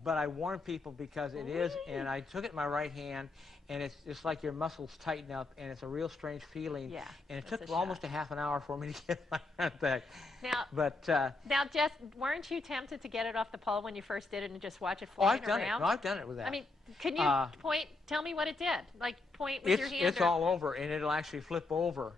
but I warn people because it is, and I took it in my right hand, and it's just like your muscles tighten up, and it's a real strange feeling. Yeah, And it took a almost shock. a half an hour for me to get my hand back. Now, But uh, now, Jess, weren't you tempted to get it off the pole when you first did it and just watch it oh, flying I've done around? it. No, I've done it with that. I mean, can you Uh, point? Tell me what it did. Like point with it's your hand. it's or- all over, and it'll actually flip over.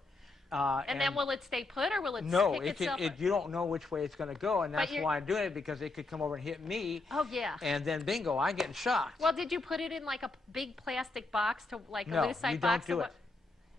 Uh, and, then will it stay put or will it no, pick it itself? it, you don't know which way it's going to go, and that's why I'm doing it because it could come over and hit me, oh yeah. and then bingo, I'm getting shocked. Well, did you put it in like a big plastic box to like no, a lucite you box? No, you don't do it.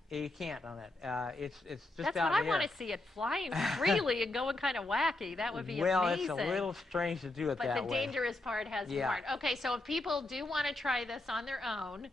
You can't on it. Uh, it's it's just That's what I want to see it flying freely and going kind of wacky. That would be well, amazing. Well, it's a little strange to do it But that the dangerous part has Yeah. warned. Okay, so if people do want to try this on their own,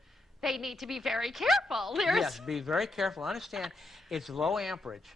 they need to be very careful. There's Yes, be very careful. Understand, it's low amperage,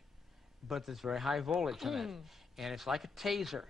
but there's very high voltage in it, Hmm. and it's like a taser.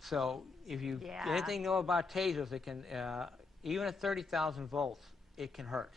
So if you Yeah. anything know about tasers, it can uh, even at 30,000 volts, it can hurt.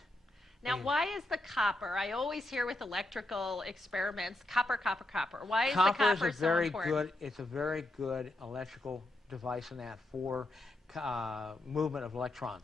now. Mm. Why is the copper? I always hear with electrical experiments, copper, copper, copper. Why is copper the copper is a so very important? good. It's a very good electrical device in that for uh, movement of electrons.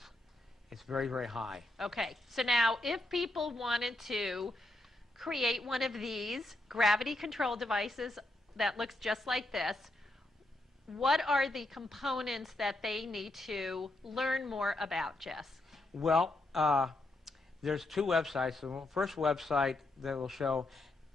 It's very very high. Okay, so now if people wanted to create one of these gravity control devices that looks just like this, what are the components that they need to learn more about, Jess? Well, uh, there's two websites. The first website that will show,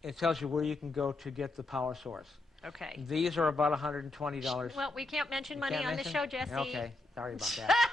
it tells you where you can go to get the power source. Okay. These are about $120. Well, we can't mention You money can't on mention? the show, Jesse. Okay, sorry about that.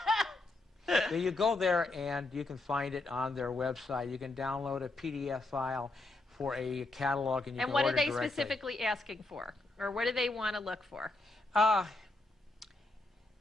so you go there and you can find it on their website. You can download a PDF file for a catalog and you and can what are they directly. specifically asking for? Or what do they want to look for? Uh,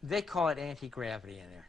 they call it anti-gravity in there.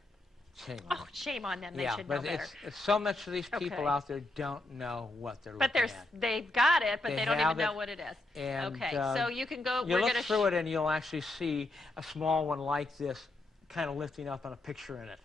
Shame on Oh, them. shame on them. They yeah, should know but better. it's, it's so much of these people Okay. out there don't know what they're But looking there's, at. they've got it, but They they, don't even know what it is. And, okay, uh, so you can go. You look through it and you'll actually see a small one like this kind of lifting up on a picture in it.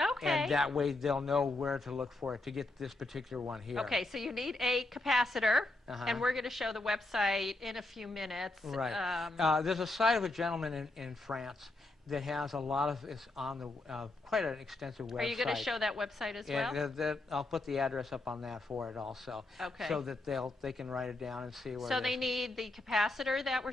Okay. And that way they'll know where to look for it to get this particular one here. Okay, so you need a capacitor, Uh-huh. and we're going to show the website in a few minutes. Right. Um, uh, there's a site of a gentleman in, in France that has a lot of it's on the uh, quite an extensive website. are you going to show that website as well? And uh, that- I'll put the address up on that for it also, Okay. so that they'll they can write it down and see where. So they need the capacitor that we're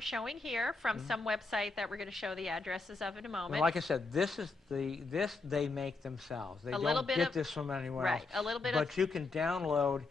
showing here from Mm-hmm. some website that we're going to show the addresses of in a moment. Well, like I said, this is the this they make themselves. They A don't bit get of- this from anywhere right, else. a little bit of- But you can download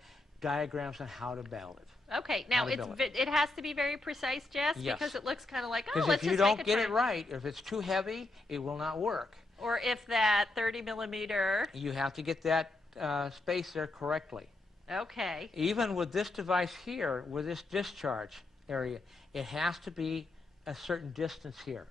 diagrams on how to build it. Okay, now it's vi- it has to be very precise, Jess, Yes. because it looks kind of like oh, Because let's if you just don't make a get it right, if it's too heavy, it will not work. Or if that 30 millimeter. You have to get that uh, space there correctly. Okay. Even with this device here, with this discharge area, it has to be a certain distance here.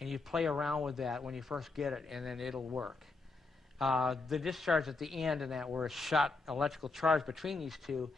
And you play around with that when you first get it, and then it'll work. Uh, the discharge at the end and that where it's shot electrical charge between these two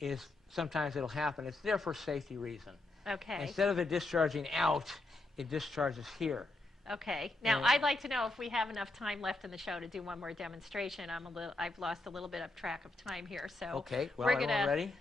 is sometimes it'll happen. It's there for safety reason. Okay. Instead of it discharging out, it discharges here. Okay. Now, And- I'd like to know if we have enough time left in the show to do one more demonstration. I'm a little, I've lost a little bit of track of time here, so. Okay, well, we're gonna ready?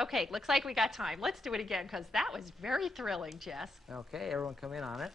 Okay, looks like we got time. Let's do it again because that was very thrilling, Jess. Okay, everyone come in on it.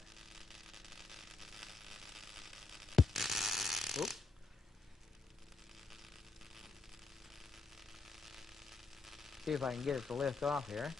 See if I can get it to lift off here.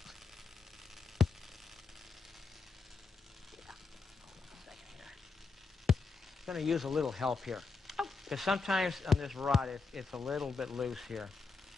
I'm going to use a little help here. Oh. Because sometimes on this rod, it, it's a little bit loose here.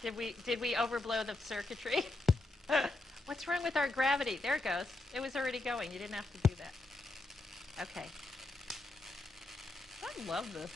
Did we, did we overblow the circuitry? What's wrong with our gravity? There it goes. It was already going. You didn't have to do that. Okay. I love this.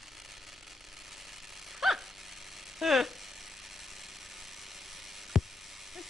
Huh.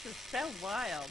this is so wild.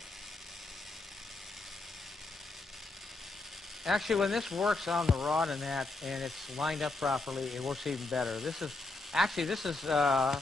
Actually, when this works on the rod and that, and it's lined up properly, it works even better. This is, actually, this is, uh,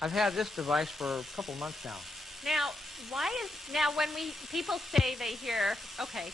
I've had this device for a couple months now. Now, why is now when we people say they hear okay.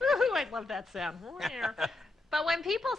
I love that sound. but when people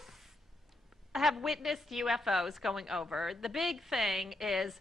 have witnessed UFOs going over, the big thing is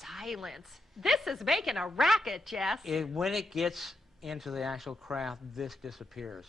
silence. This is making a racket, Jess. It, when it gets into the actual craft, this disappears.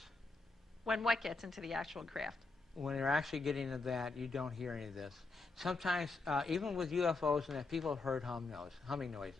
when what gets into the actual craft? When you're actually getting into that, you don't hear any of this. Sometimes, uh, even with UFOs and that, people have heard hum noise, humming noises.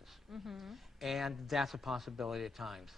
And that's a possibility at times.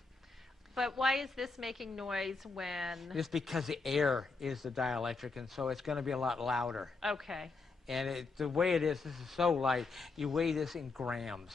But why is this making noise when? Just because the air is the dielectric, and so it's going to be a lot louder. Okay. And it, the way it is, this is so light. You weigh this in grams,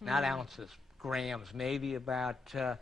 not ounces, grams, maybe about uh,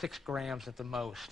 six grams at the most.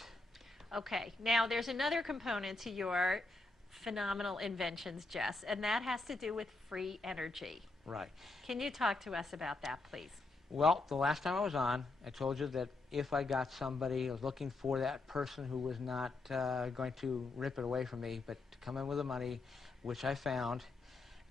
Okay, now there's another component to your phenomenal inventions, Jess, and that has to do with free energy. Right. Can you talk to us about that, please? Well, the last time I was on, I told you that if I got somebody, I was looking for that person who was not uh, going to rip it away from me, but to come in with the money, which I found.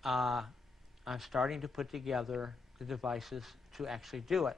Uh, I'm starting to put together the devices to actually do it.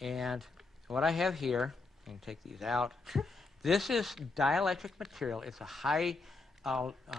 And what I have here, I can take these out. this is dielectric material. It's a high uh, uh,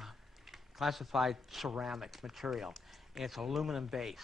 classified ceramic material. And it's aluminum based.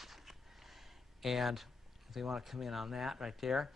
And if they want to come in on that right there,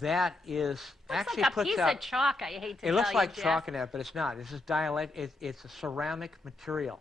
that is Looks actually like a puts piece out. of chalk. I hate to It tell looks like chalk in that, but it's not. This is dielectric. It, it's a ceramic material,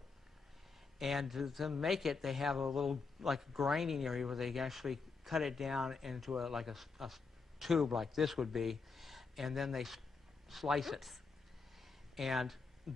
and to, to make it, they have a little like grinding area where they actually cut it down into a like a tube like this would be, and then they s- slice it. And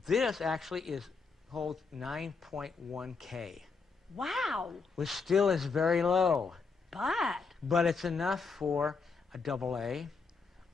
this actually is holds 9.1 k, Wow, which still is very low, but but it's enough for a double A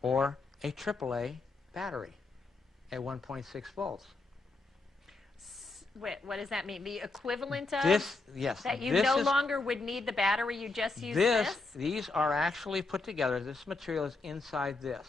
or a triple A battery at 1.6 volts. Wait, what does that mean? The equivalent of This, yes. that you no is, longer would need the battery. You just use this, this. These are actually put together. This material is inside this.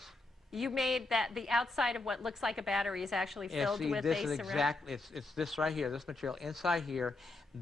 You made that the outside of what looks like a battery is actually filled see, with this a is exactly, it's, it's this right here, this material inside here.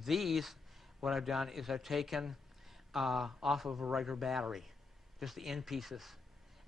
These, what I've done is I've taken uh, off of a regular battery, just the end pieces.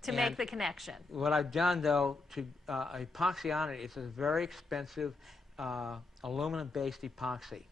to and- make the connection. What I've done, though, to uh, epoxy on it, it's a very expensive uh, aluminum-based epoxy.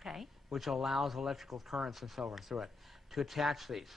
Okay. which allows electrical currents and so forth through it, to attach these.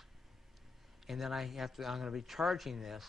And then I have to, I'm going to be charging this.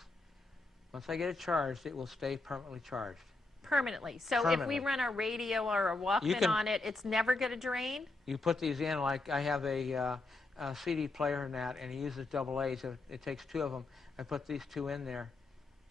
Once I get it charged, it will stay permanently charged. Permanently. So if we run a radio or a Walkman can- on it, it's never going to drain? You put these in, like I have a, uh, a CD player in that, and it uses double A's. It, it takes two of them. I put these two in there,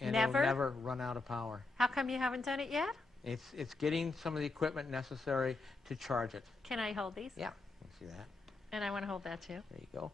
and Never? it'll never run out of power. How come you haven't done it yet? It's, it's getting some of the equipment necessary to charge it. Can I hold these? Yeah, you see that? And I want to hold that too. There you go.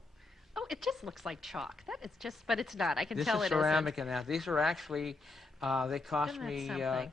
Oh, it just looks like chalk. That is just, but it's not. I can This tell is it isn't. ceramic in that. These are actually, uh, they cost me uh,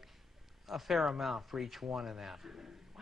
a fair amount for each one in that.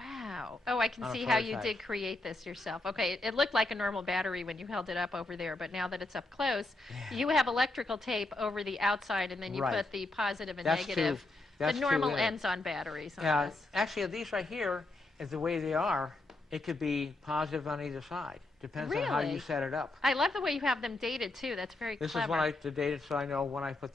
Wow. Oh, I can see how you did create this yourself. Okay, it, it looked like a normal battery when you held it up over there, but now that it's up close, you have electrical tape over the outside, and then you Right. put the positive and That's negative, the that's to normal the- ends on batteries. On Yeah, this. actually, these right here is the way they are, it could be positive on either side. Depends on how you set it up. I love the way you have them dated too. That's very This clever. is when I to date it so I know when I put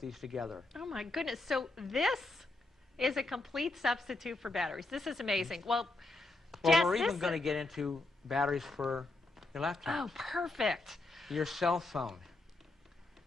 these together. Oh my goodness. So this is a complete substitute for batteries. This is amazing. Well, Well, Jess, we're even going to get into batteries for your laptop, Oh, perfect. your cell phone,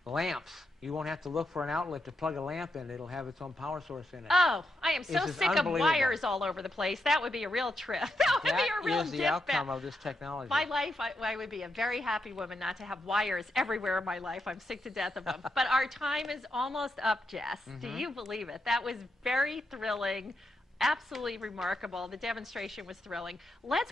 lamps. You won't have to look for an outlet to plug a lamp in. It'll have its own power source in it. Oh, I am so sick of wires all over the place. That would be a real trip. That would That be a real is the back. outcome of this technology. My life, I, I would be a very happy woman not to have wires everywhere in my life. I'm sick to death of them. but our time is almost up, Jess. Do Mm-hmm. you believe it? That was very thrilling. Absolutely remarkable. The demonstration was thrilling. Let's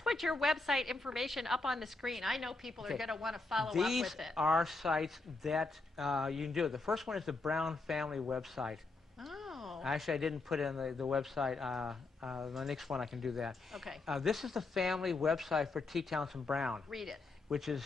put your website information up on the screen. I know people are going to want to follow These up with it. are sites that uh, you can do. The first one is the Brown Family website. oh, Actually, I didn't put in the, the website. Uh, uh, the next one, I can do that. okay. Uh, this is the family website for T. Townsend Brown, Read it. which is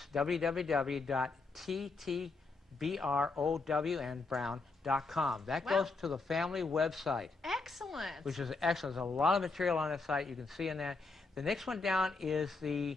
www.ttbrownbrown.com. That Wow. goes to the family website, Excellent. which is excellent. There's a lot of material on that site. You can see in that. The next one down is the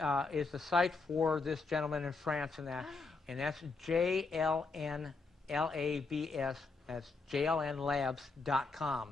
uh, is the site for this gentleman in France, and that, Ah. and that's JLNLABS. That's JLNLabs.com.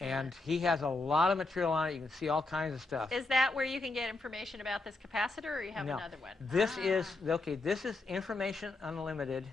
And he has a lot of material on it. You can see all kinds of stuff. Is that where you can get information about this capacitor, or you have no. another one? This Ah. is okay. This is information unlimited.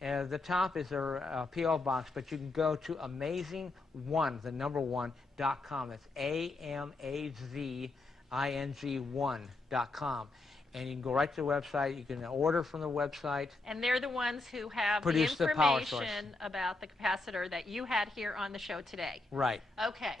Uh, the top is a uh, PO box, but you can go to amazing one, the number one dot com. It's a m a z i n g one dot com, and you can go right to the website. You can order from the website. And they're the ones who have the the information about the capacitor that you had here on the show today. Right. Okay.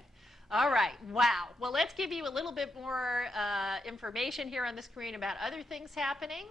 All right. Wow. Well, let's give you a little bit more uh, information here on the screen about other things happening.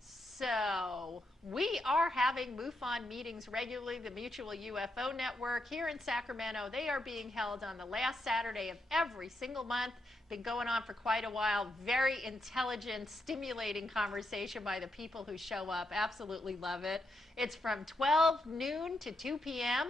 So, we are having MUFON meetings regularly, the Mutual UFO Network here in Sacramento. They are being held on the last Saturday of every single month. Been going on for quite a while. Very intelligent, stimulating conversation by the people who show up. Absolutely love it. It's from 12 noon to 2 p.m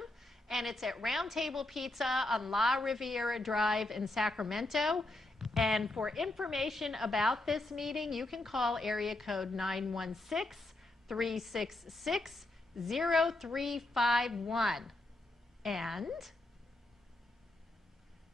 and it's at Roundtable Pizza on La Riviera Drive in Sacramento. And for information about this meeting, you can call area code 916 366 0351. And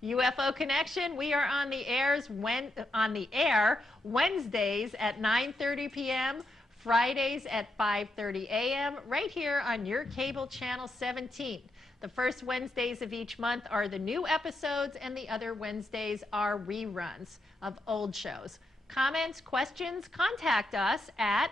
UFO Connection, we are on the airs when, on the air Wednesdays at 9:30 p.m., Fridays at 5:30 a.m. right here on your cable channel 17. The first Wednesdays of each month are the new episodes and the other Wednesdays are reruns of old shows. Comments, questions, contact us at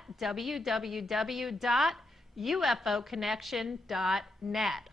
www.ufoconnection.net.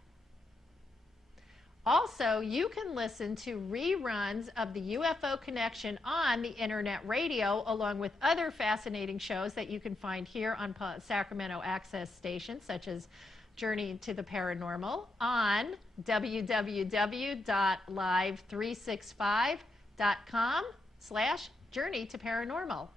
Also, you can listen to reruns of the UFO Connection on the internet radio, along with other fascinating shows that you can find here on Sacramento Access stations, such as Journey to the Paranormal, on www.live365.com slash Journey to Paranormal.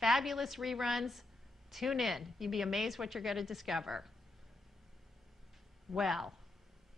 Fabulous reruns. Tune in. You'd be amazed what you're going to discover. Well,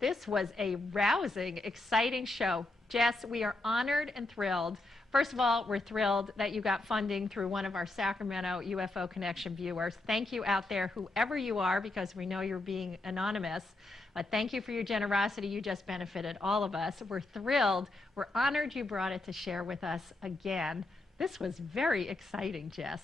this was a rousing, exciting show. Jess, we are honored and thrilled. First of all, we're thrilled that you got funding through one of our Sacramento UFO Connection viewers. Thank you out there, whoever you are, because we know you're being anonymous. But thank you for your generosity. You just benefited all of us. We're thrilled. We're honored you brought it to share with us again. This was very exciting, Jess.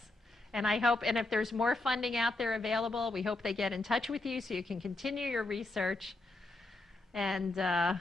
And I hope, and if there's more funding out there available, we hope they get in touch with you so you can continue your research. And uh,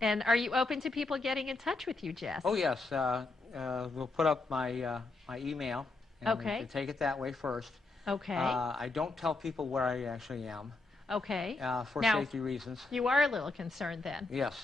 and are you open to people getting in touch with you, Jess? Oh yes. Uh, uh, we'll put up my uh, my email. And Okay. Take it that way first. Okay. Uh, I don't tell people where I actually am okay. uh, for Now- safety reasons. you are a little concerned then. Yes,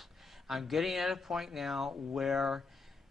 I'm getting at a point now where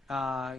uh,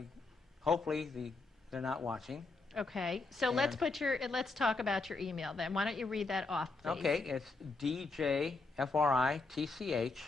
hopefully the, they're not watching. Okay. So let's put your let's talk about your email then. Why don't you read that off, please? Okay, it's DJFRITCH,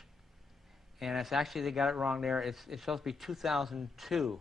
and it's actually they got it wrong there. It's it's supposed to be 2002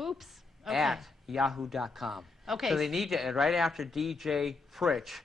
Oops. Okay. at yahoo.com. Okay. So they need to uh, right after DJ Fritch,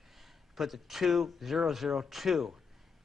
put the 2002,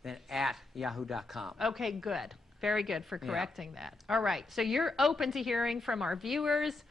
then at yahoo.com. Okay, good. Very good for Yeah. correcting that. All right. So you're open to hearing from our viewers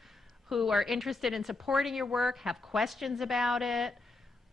who are interested in supporting your work, have questions about it,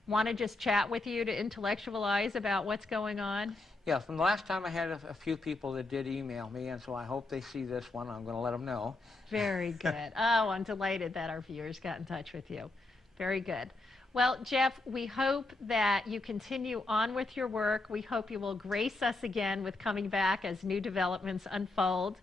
want to just chat with you to intellectualize about what's going on. Yeah, from the last time I had a, a few people that did email me, and so I hope they see this one. I'm going to let them know. Very good. oh, I'm delighted that our viewers got in touch with you. Very good. Well, Jeff, we hope that you continue on with your work. We hope you will grace us again with coming back as new developments unfold.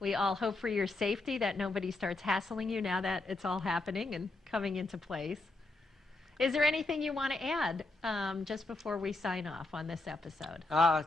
We all hope for your safety that nobody starts hassling you now that it's all happening and coming into place. Is there anything you want to add um, just before we sign off on this episode? Uh,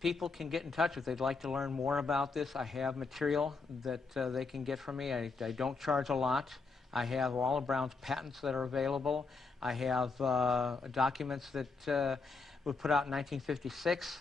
people can get in touch if they'd like to learn more about this. I have material that uh, they can get from me. I, I don't charge a lot. I have all of Brown's patents that are available. I have uh, documents that uh, were put out in 1956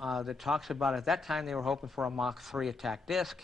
uh, that talks about at that time they were hoping for a Mach 3 attack disc.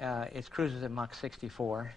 Uh, it cruises at Mach 64.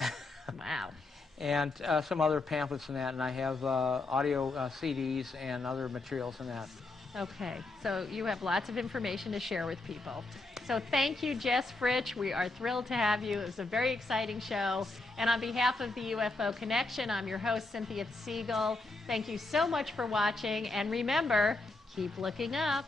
Wow. and uh, some other pamphlets and that, and I have uh, audio uh, CDs and other materials and that. Okay, so you have lots of information to share with people. So thank you, Jess Fritch. We are thrilled to have you. It was a very exciting show. And on behalf of the UFO Connection, I'm your host, Cynthia Siegel. Thank you so much for watching. And remember, keep looking up.